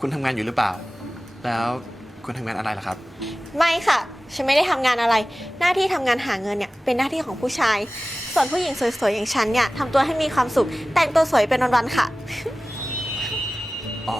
คุณทำงานอยู่หรือเปล่า แล้วคุณทำงานอะไรล่ะครับ ไม่ค่ะ ฉันไม่ได้ทำงานอะไร หน้าที่ทำงานหาเงินเนี่ยเป็นหน้าที่ของผู้ชาย ส่วนผู้หญิงสวยๆอย่างฉันเนี่ยทำตัวให้มีความสุข แต่งตัวสวยเป็นวันๆค่ะ อ๋อ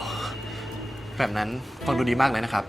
แบบนั้นฟังดูดีมากเลยนะครับ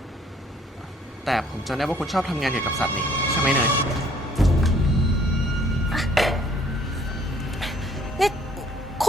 แต่ผมจำได้ว่าคุณชอบทำงานเกี่ยวกับสัตว์นี่ใช่ไหมเนย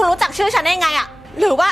คุณรู้จักชื่อฉันได้ไงอะหรือว่า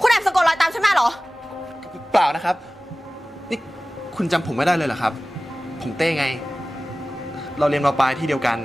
คุณแอบสะกดรอยตามฉันมาเหรอ เปล่านะครับ นี่คุณจำผมไม่ได้เลยเหรอครับ ผมเต้ไง เราเรียนมาปลายที่เดียวกัน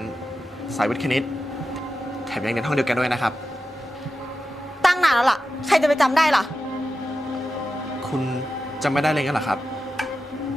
สายวิทย์คณิต แถมยังเรียนห้องเดียวกันด้วยนะครับ ตั้งนานแล้วล่ะ ใครจะไปจำได้ล่ะ คุณจำไม่ได้เลยงั้นเหรอครับ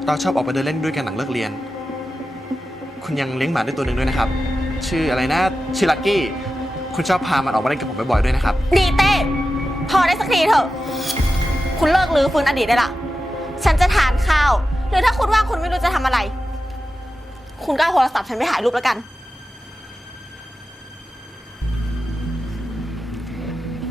เราชอบออกไปเดินเล่นด้วยกันหลังเลิกเรียน คุณยังเลี้ยงหมาด้วยตัวหนึ่งด้วยนะครับ ชื่ออะไรนะชื่อลักกี้ คุณชอบพามันออกมาเล่นกับผมบ่อยๆด้วยนะครับ ดีเต้พอได้สักทีเถอะ คุณเลิกลือฟื้นอดีตได้ละ ฉันจะทานข้าว หรือถ้าคุณว่างคุณไม่รู้จะทำอะไร คุณก็เอาโทรศัพท์ฉันไปถ่ายรูปแล้วกัน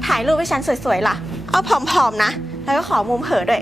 ถ่ายรูปให้ฉันสวยๆล่ะ เอาผอมๆนะ แล้วก็ขอมุมเผลอด้วย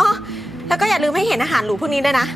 อ๋อ แล้วก็อย่าลืมให้เห็นอาหารหรูพวกนี้ด้วยนะ